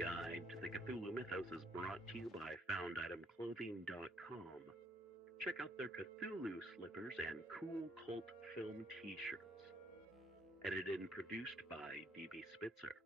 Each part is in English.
Guide to the Cthulhu Mythos is brought to you by FoundItemClothing.com. Check out their Cthulhu slippers and cool cult film t shirts. Edited and produced by DB Spitzer.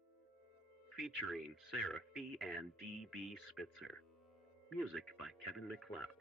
Featuring Sara Fee and DB Spitzer. Music by Kevin McLeod.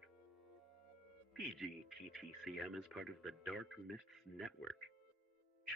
PGTTCM is part of the Dark Myths Network.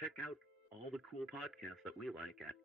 Check out all the cool podcasts that we like at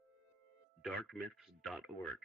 darkmyths.org.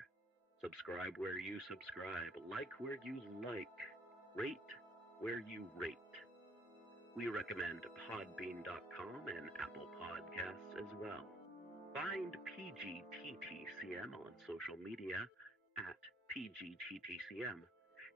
Subscribe where you subscribe, like where you like, rate where you rate. We recommend podbean.com and Apple Podcasts as well. Find PGTTCM on social media at PGTTCM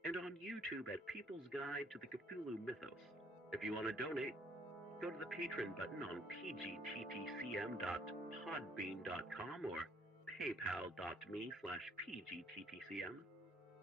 and on YouTube at People's Guide to the Cthulhu Mythos. If you want to donate, go to the patron button on pgttcm.podbean.com or paypal.me slash pgttcm.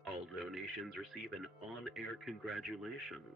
All donations receive an on-air congratulations.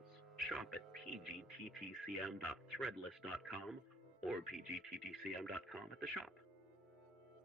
Shop at pgttcm.threadless.com or pgttcm.com at the shop.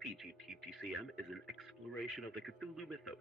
PGTTCM is an exploration of the Cthulhu mythos,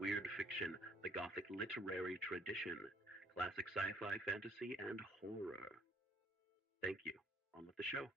weird fiction, the Gothic literary tradition, classic sci-fi, fantasy, and horror. Thank you. On with the show.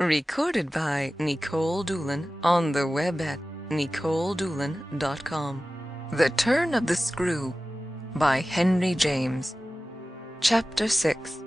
Recorded by Nikolle Doolin on the web at nicoledoolin.com. The Turn of the Screw by Henry James. Chapter 6.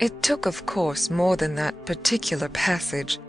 It took, of course, more than that particular passage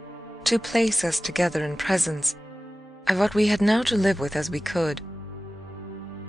to place us together in presence of what we had now to live with as we could.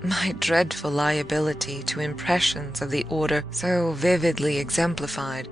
My dreadful liability to impressions of the order so vividly exemplified,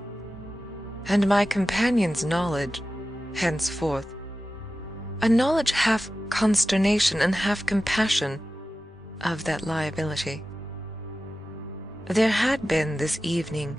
and my companion's knowledge, henceforth, a knowledge half consternation and half compassion of that liability. There had been this evening,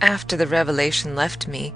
after the revelation left me,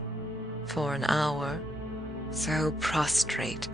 for an hour, so prostrate,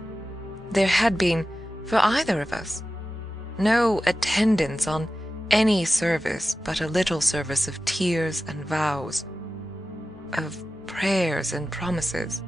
there had been, for either of us, no attendance on any service but a little service of tears and vows, of prayers and promises,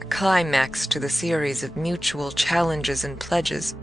a climax to the series of mutual challenges and pledges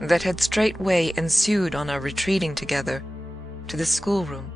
that had straightway ensued on our retreating together to the schoolroom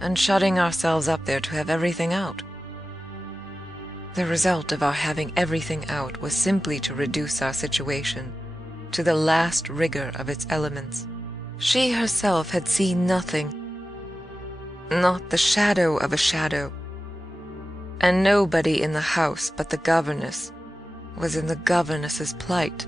and shutting ourselves up there to have everything out. The result of our having everything out was simply to reduce our situation to the last rigor of its elements. She herself had seen nothing, not the shadow of a shadow, and nobody in the house but the governess was in the governess's plight.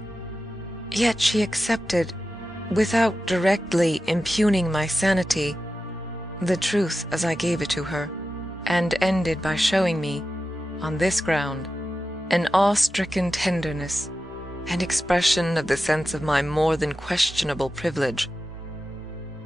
Yet she accepted, without directly impugning my sanity, the truth as I gave it to her, and ended by showing me, on this ground, an awe-stricken tenderness an expression of the sense of my more than questionable privilege,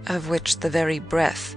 of which the very breath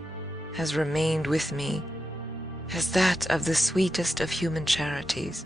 has remained with me as that of the sweetest of human charities.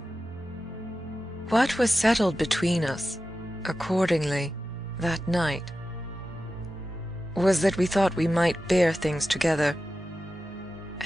What was settled between us, accordingly, that night, was that we thought we might bear things together,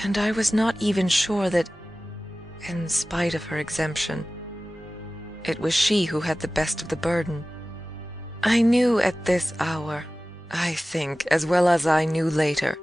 and I was not even sure that, in spite of her exemption, it was she who had the best of the burden. I knew at this hour, I think, as well as I knew later,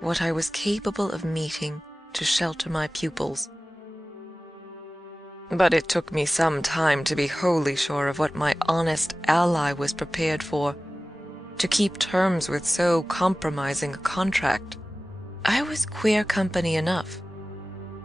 what I was capable of meeting to shelter my pupils. But it took me some time to be wholly sure of what my honest ally was prepared for, to keep terms with so compromising a contract. I was queer company enough,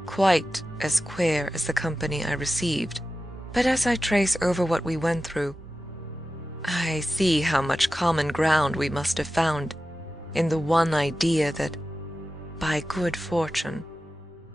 quite as queer as the company I received. But as I trace over what we went through, I see how much common ground we must have found in the one idea that, by good fortune,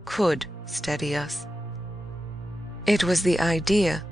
could steady us. It was the idea,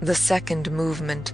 the second movement,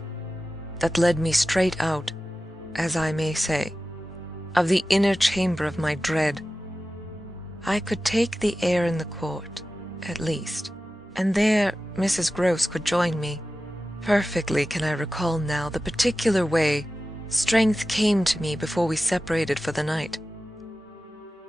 that led me straight out, as I may say, of the inner chamber of my dread. I could take the air in the court, at least, and there Mrs. Grose could join me. Perfectly can I recall now the particular way strength came to me before we separated for the night.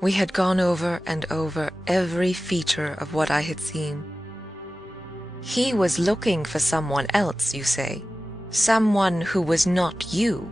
We had gone over and over every feature of what I had seen. He was looking for someone else, you say, Someone who was not you.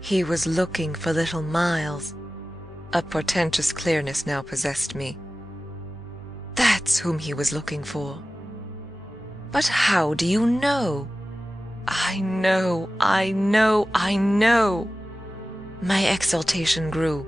He was looking for little Miles. A portentous clearness now possessed me. That's whom he was looking for. But how do you know? I know, I know, I know. My exultation grew.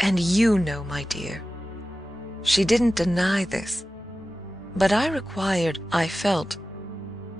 And you know, my dear. She didn't deny this. But I required, I felt,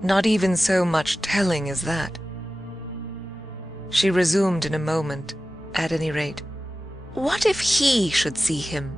not even so much telling as that. She resumed in a moment, at any rate. What if he should see him?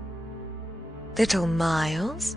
Little Miles?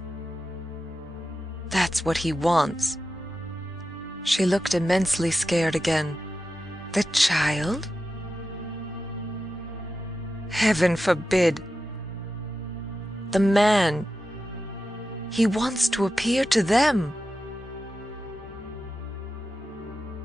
That's what he wants. She looked immensely scared again. The child? Heaven forbid. The man. He wants to appear to them.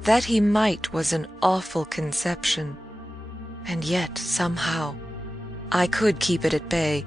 That he might was an awful conception, and yet, somehow, I could keep it at bay,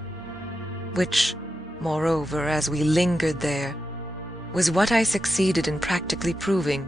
which, moreover, as we lingered there, was what I succeeded in practically proving.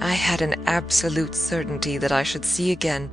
I had an absolute certainty that I should see again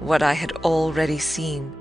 what I had already seen.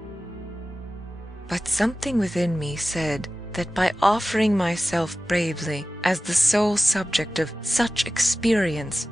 But something within me said that by offering myself bravely as the sole subject of such experience,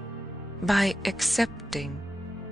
by accepting,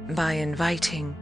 by inviting,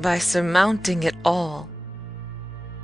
by surmounting it all,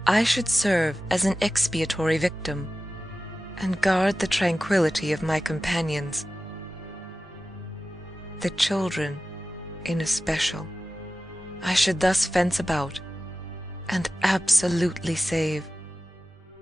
I should serve as an expiatory victim and guard the tranquillity of my companions, the children in especial. I should thus fence about and absolutely save.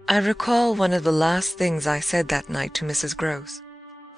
I recall one of the last things I said that night to Mrs. Grose.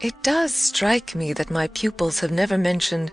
It does strike me that my pupils have never mentioned.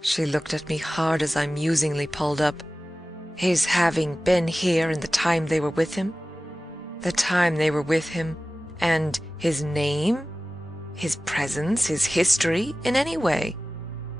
She looked at me hard as I musingly pulled up. His having been here in the time they were with him, the time they were with him, and his name, his presence, his history in any way.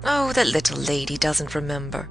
Oh, that little lady doesn't remember.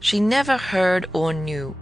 She never heard or knew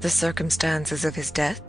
the circumstances of his death?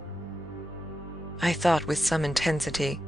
I thought with some intensity.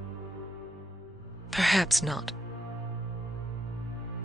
Perhaps not.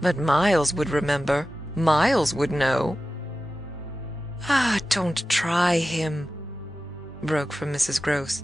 But Miles would remember. Miles would know. Ah, don't try him, broke from Mrs. Grose.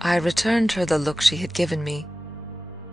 I returned her the look she had given me.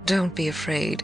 Don't be afraid,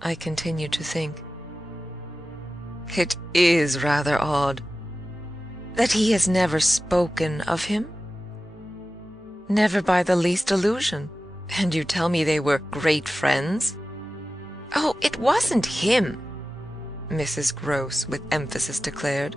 I continued to think. It is rather odd that he has never spoken of him. Never by the least allusion. And you tell me they were great friends? Oh, it wasn't him, Mrs. Grose with emphasis declared.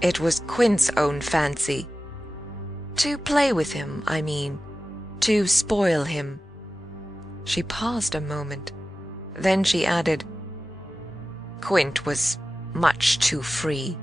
It was Quint's own fancy. To play with him, I mean. To spoil him. She paused a moment. Then she added, Quint was much too free.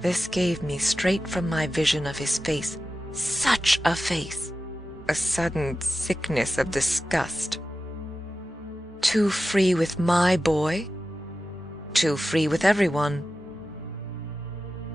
This gave me straight from my vision of his face such a face, a sudden sickness of disgust. Too free with my boy, too free with everyone.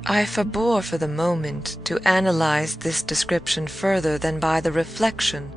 I forbore for the moment to analyze this description further than by the reflection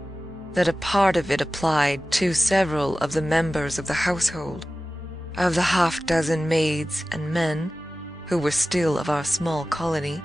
that a part of it applied to several of the members of the household of the half dozen maids and men who were still of our small colony.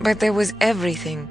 But there was everything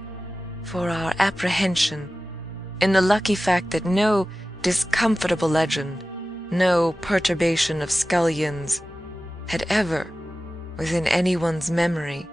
for our apprehension in the lucky fact that no discomfortable legend, no perturbation of scullions had ever, within anyone's memory,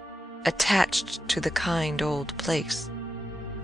attached to the kind old place.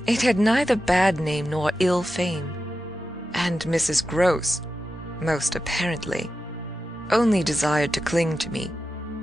It had neither bad name nor ill fame, and Mrs. Grose most apparently, only desired to cling to me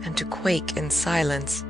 and to quake in silence.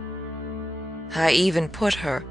I even put her,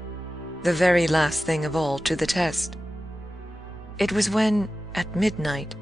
the very last thing of all, to the test. It was when, at midnight,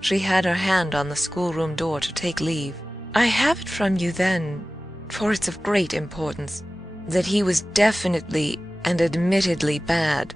she had her hand on the schoolroom door to take leave. I have it from you then, for it's of great importance, that he was definitely and admittedly bad.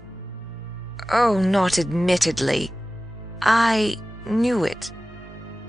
Oh, not admittedly. I knew it,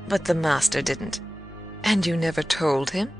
but the master didn't. And you never told him?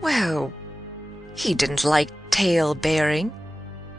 Well, he didn't like tale bearing.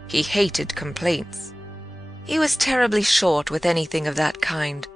He hated complaints. He was terribly short with anything of that kind.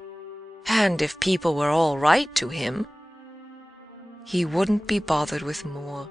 And if people were all right to him, he wouldn't be bothered with more.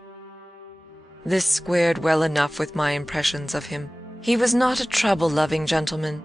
This squared well enough with my impressions of him. He was not a trouble-loving gentleman,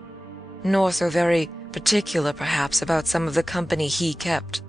nor so very particular perhaps about some of the company he kept.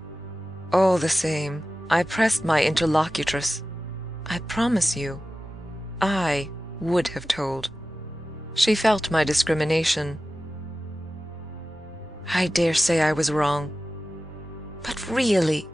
All the same, I pressed my interlocutress. I promise you, I would have told. She felt my discrimination. I dare say I was wrong. But really,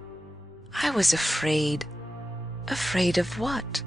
I was afraid. Afraid of what?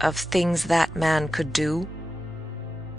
Of things that man could do?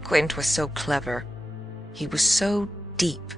Quint was so clever. He was so deep.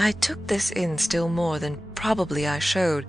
I took this in still more than probably I showed.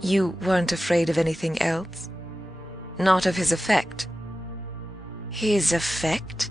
You weren't afraid of anything else? Not of his effect? His effect?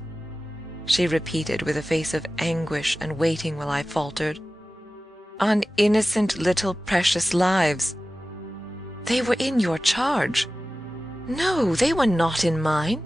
She repeated with a face of anguish and waiting while I faltered. On innocent little precious lives. They were in your charge. No, they were not in mine,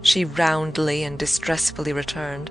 she roundly and distressfully returned.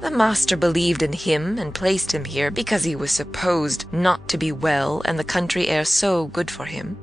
The master believed in him and placed him here because he was supposed not to be well and the country air so good for him.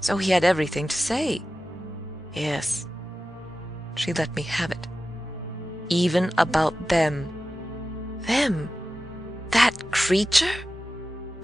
So he had everything to say. Yes, she let me have it. Even about them. Them? That creature?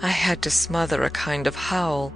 I had to smother a kind of howl.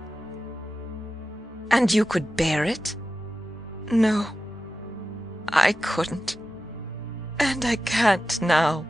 And you could bear it? No, I couldn't. And I can't now.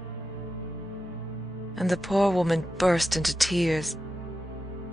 And the poor woman burst into tears.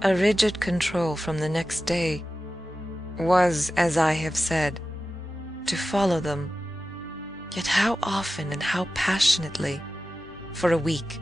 A rigid control from the next day was, as I have said, to follow them. Yet how often and how passionately, for a week,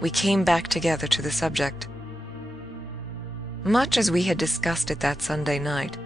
we came back together to the subject. Much as we had discussed it that Sunday night,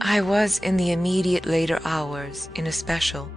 I was in the immediate later hours in especial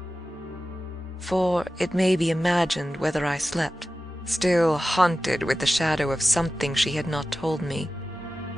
for it may be imagined whether I slept, still haunted with the shadow of something she had not told me.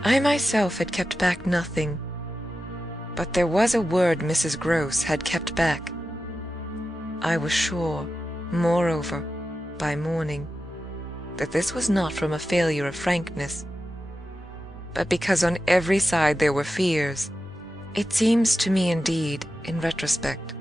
I myself had kept back nothing, but there was a word Mrs. Grose had kept back. I was sure, moreover, by morning, that this was not from a failure of frankness, but because on every side there were fears. It seems to me, indeed, in retrospect,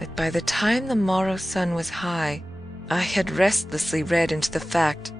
that by the time the morrow sun was high, I had restlessly read into the fact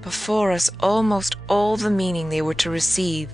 before us almost all the meaning they were to receive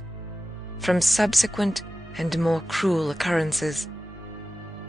from subsequent and more cruel occurrences.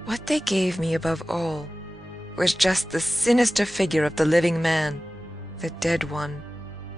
What they gave me above all was just the sinister figure of the living man, the dead one,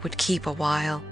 would keep a while,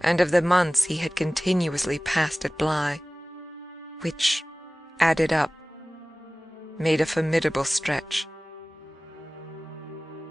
and of the months he had continuously passed at Bly, which, added up, made a formidable stretch.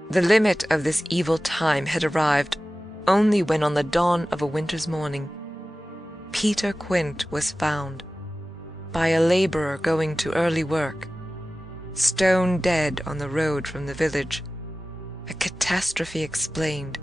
The limit of this evil time had arrived only when on the dawn of a winter's morning Peter Quint was found by a laborer going to early work, stone dead on the road from the village, a catastrophe explained,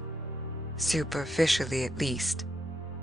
superficially at least,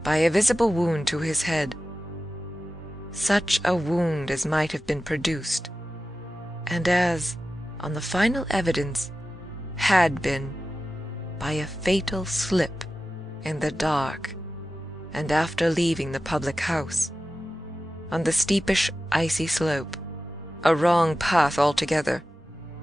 by a visible wound to his head, such a wound as might have been produced and as, on the final evidence, had been by a fatal slip in the dark and after leaving the public house, on the steepish icy slope, a wrong path altogether,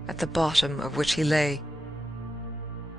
at the bottom of which he lay.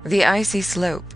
The icy slope,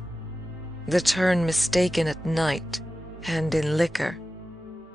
the turn mistaken at night and in liquor,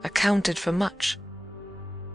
accounted for much.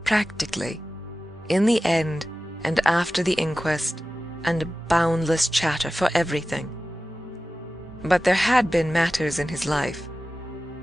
Practically, in the end, and after the inquest, and boundless chatter for everything. But there had been matters in his life,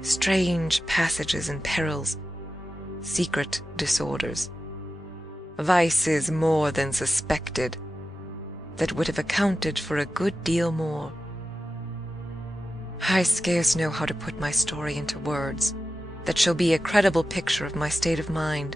strange passages and perils, secret disorders, vices more than suspected, that would have accounted for a good deal more. I scarce know how to put my story into words that shall be a credible picture of my state of mind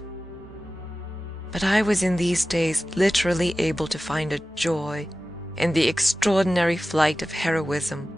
but I was in these days literally able to find a joy in the extraordinary flight of heroism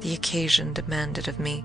the occasion demanded of me.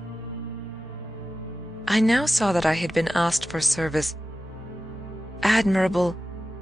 I now saw that I had been asked for service admirable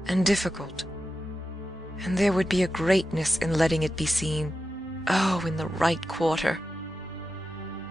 and difficult. And there would be a greatness in letting it be seen, oh, in the right quarter,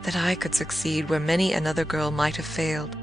that I could succeed where many another girl might have failed.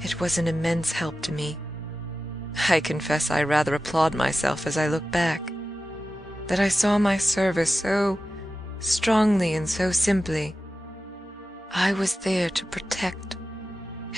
It was an immense help to me. I confess I rather applaud myself as I look back, that I saw my service so strongly and so simply. I was there to protect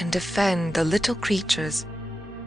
and defend the little creatures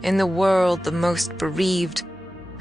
in the world the most bereaved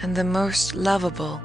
and the most lovable,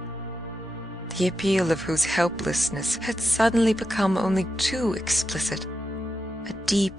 the appeal of whose helplessness had suddenly become only too explicit, a deep,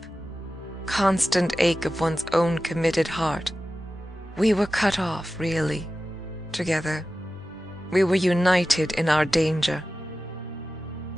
constant ache of one's own committed heart. We were cut off, really, together. We were united in our danger.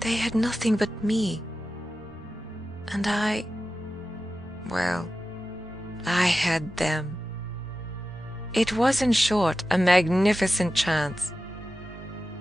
They had nothing but me. And I, well, I had them. It was, in short, a magnificent chance.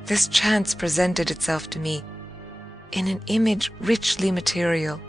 This chance presented itself to me in an image richly material.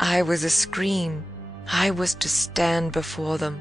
I was a screen. I was to stand before them.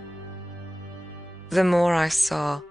The more I saw,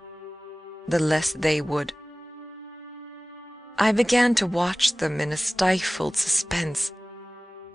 the less they would. I began to watch them in a stifled suspense,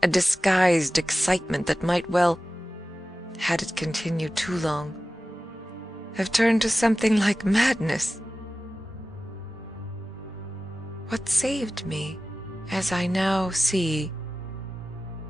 a disguised excitement that might well, had it continued too long, have turned to something like madness. What saved me, as I now see,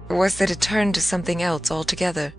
was that it turned to something else altogether.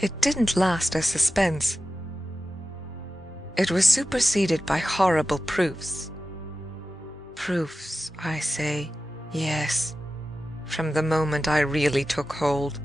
It didn't last as suspense. It was superseded by horrible proofs. Proofs, I say, yes, from the moment I really took hold.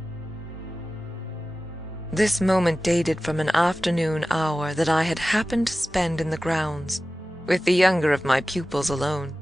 This moment dated from an afternoon hour that I had happened to spend in the grounds, with the younger of my pupils alone.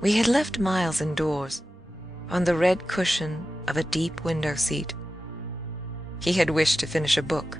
We had left Miles indoors, on the red cushion of a deep window seat. He had wished to finish a book,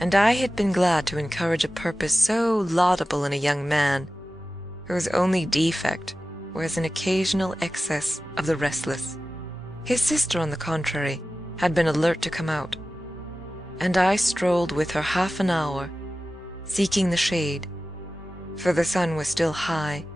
and I had been glad to encourage a purpose so laudable in a young man, whose only defect was an occasional excess of the restless. His sister, on the contrary, had been alert to come out, and I strolled with her half an hour, seeking the shade, for the sun was still high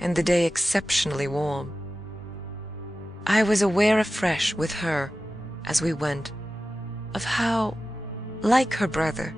and the day exceptionally warm. I was aware afresh with her, as we went, of how, like her brother,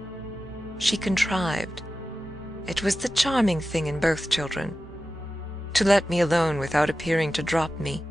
she contrived it was the charming thing in both children to let me alone without appearing to drop me,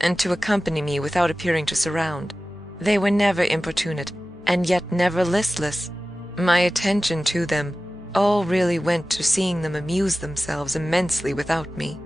and to accompany me without appearing to surround. They were never importunate, and yet never listless. My attention to them all really went to seeing them amuse themselves immensely without me.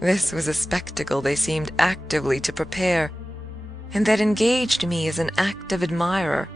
This was a spectacle they seemed actively to prepare, and that engaged me as an active admirer.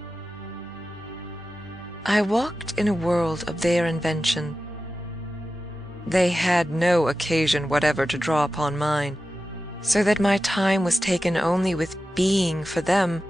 I walked in a world of their invention. They had no occasion whatever to draw upon mine so that my time was taken only with being for them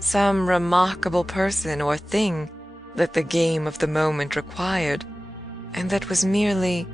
some remarkable person or thing that the game of the moment required, and that was merely,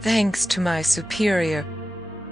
thanks to my superior,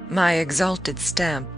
my exalted stamp,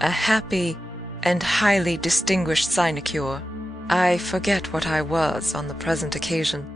a happy and highly distinguished sinecure. I forget what I was on the present occasion.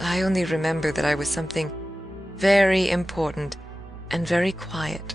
I only remember that I was something very important and very quiet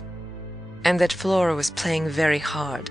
and that Flora was playing very hard.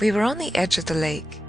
We were on the edge of the lake,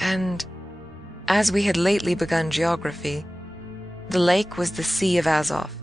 and as we had lately begun geography, the lake was the Sea of Azov.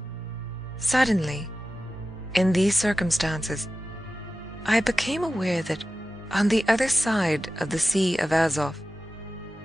Suddenly, in these circumstances, I became aware that on the other side of the Sea of Azov,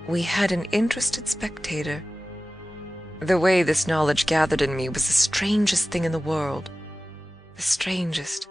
we had an interested spectator. The way this knowledge gathered in me was the strangest thing in the world. The strangest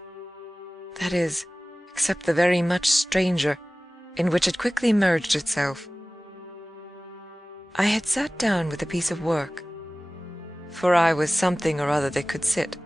that is, except the very much stranger, in which it quickly merged itself. I had sat down with a piece of work, for I was something or other that could sit,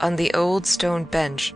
on the old stone bench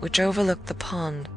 which overlooked the pond.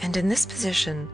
And in this position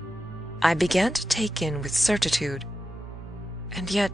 I began to take in with certitude, and yet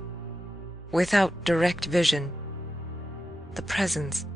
without direct vision, the presence,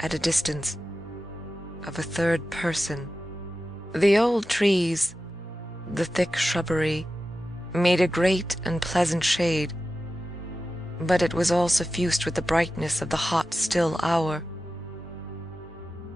at a distance, of a third person. The old trees, the thick shrubbery, made a great and pleasant shade, but it was all suffused with the brightness of the hot, still hour.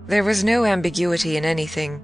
There was no ambiguity in anything,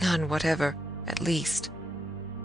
none whatever, at least,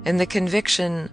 in the conviction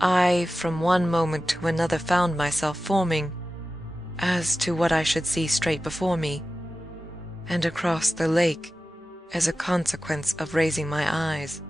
I from one moment to another found myself forming as to what I should see straight before me, and across the lake as a consequence of raising my eyes.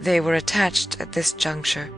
They were attached at this juncture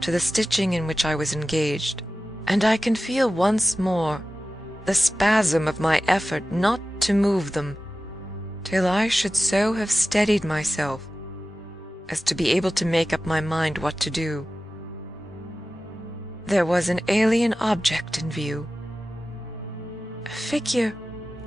to the stitching in which I was engaged, and I can feel once more the spasm of my effort not to move them till I should so have steadied myself as to be able to make up my mind what to do. There was an alien object in view, a figure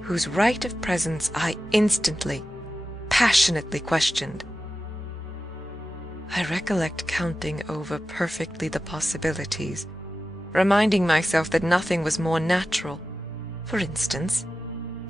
whose right of presence I instantly, passionately questioned. I recollect counting over perfectly the possibilities, reminding myself that nothing was more natural, for instance,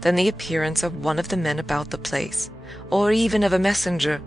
than the appearance of one of the men about the place, or even of a messenger,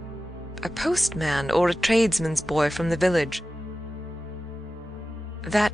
a postman or a tradesman's boy from the village. That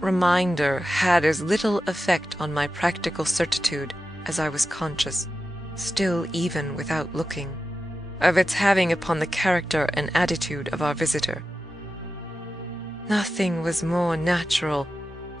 reminder had as little effect on my practical certitude as I was conscious, still even without looking of its having upon the character and attitude of our visitor. Nothing was more natural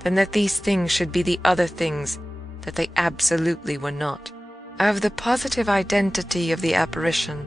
than that these things should be the other things that they absolutely were not. Of the positive identity of the apparition,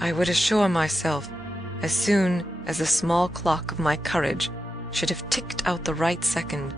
I would assure myself as soon as the small clock of my courage should have ticked out the right second.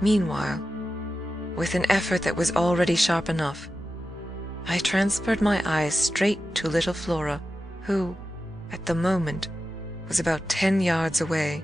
Meanwhile, with an effort that was already sharp enough, I transferred my eyes straight to little Flora, who, at the moment, was about ten yards away.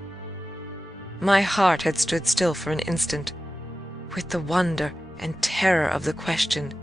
My heart had stood still for an instant, with the wonder and terror of the question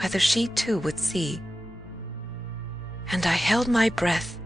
whether she too would see. And I held my breath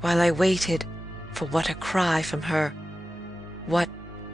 while I waited for what a cry from her, what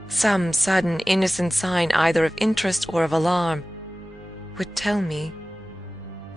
some sudden innocent sign either of interest or of alarm would tell me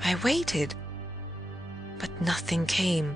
I waited, but nothing came.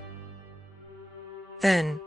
Then,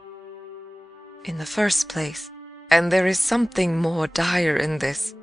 in the first place, and there is something more dire in this,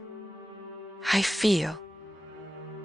I feel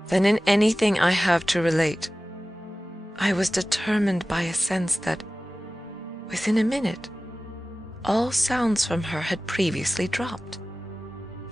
than in anything I have to relate. I was determined by a sense that, within a minute, all sounds from her had previously dropped,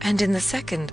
and in the second,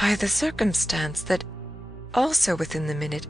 by the circumstance that also within the minute,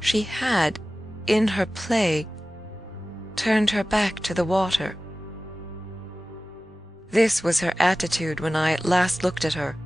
she had, in her play, turned her back to the water. This was her attitude when I at last looked at her,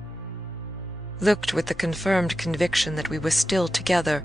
looked with the confirmed conviction that we were still together,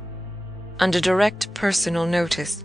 under direct personal notice.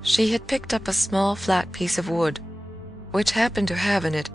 She had picked up a small flat piece of wood, which happened to have in it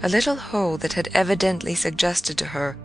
a little hole that had evidently suggested to her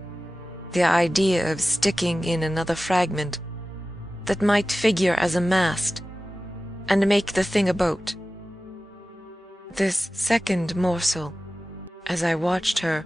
the idea of sticking in another fragment that might figure as a mast and make the thing a boat. This second morsel, as I watched her,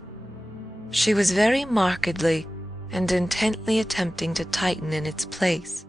she was very markedly and intently attempting to tighten in its place.